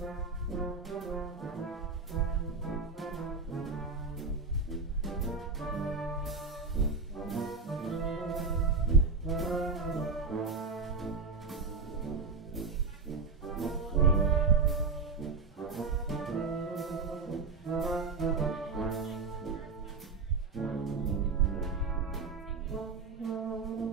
Música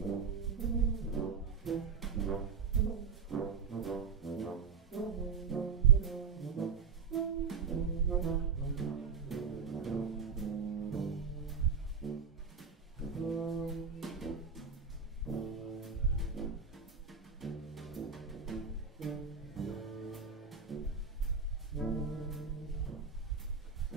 Thank you.